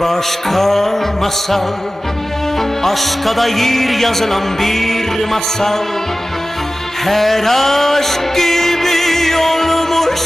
Başka masal Aşka dair yazılan bir masal. Her aşk gibi olmuş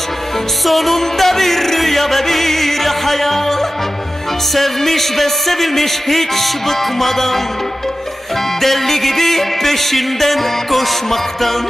Sonunda bir rüya ve bir hayal. Sevmiş ve sevilmiş hiç bıkmadan Deli gibi peşinden koşmaktan.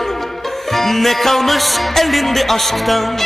Ne kalmış elinde aşktan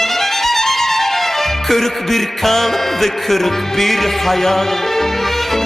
Kırık bir kalp ve kırık bir hayal.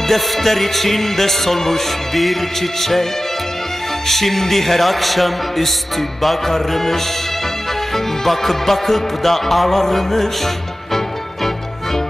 Defter içinde solmuş bir çiçek. Şimdi her akşam üstü bakarmış. Bakıp bakıp da ağlarmış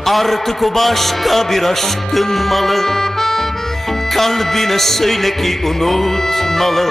Artık o başka bir aşkın malı. Kalbine söyle ki unutmalı.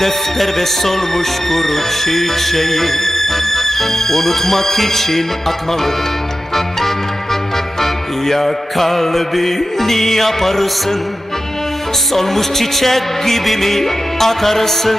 Defter ve solmuş kuru çiçeği Unutmak için atmalı. Ya kalbini yaparsın? Solmuş çiçek gibi mi atarsın?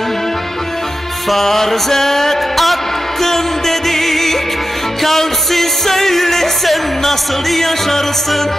Farz et attın dedik. Kalpsiz söyle sen nasıl yaşarsın?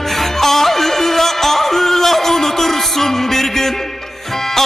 Allah Allah unutursun bir gün.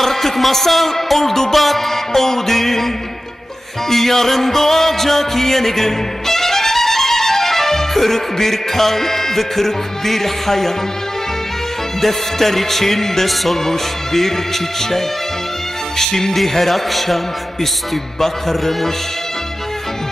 Artık masal oldu bak o düğün Yarın doğacak yeni gün. Kırık bir kalp ve kırık bir hayal. Defter içinde solmuş bir çiçek. Şimdi her akşam üstü bakarmış.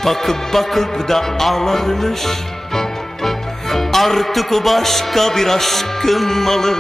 Bakıp bakıp da ağlarmış. Artık o başka bir aşkın malı.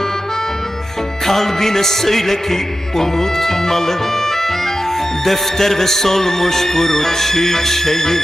Kalbine söyle ki unutmalı Defter ve solmuş kuru çiçeği.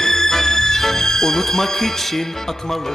Unutmak için atmalı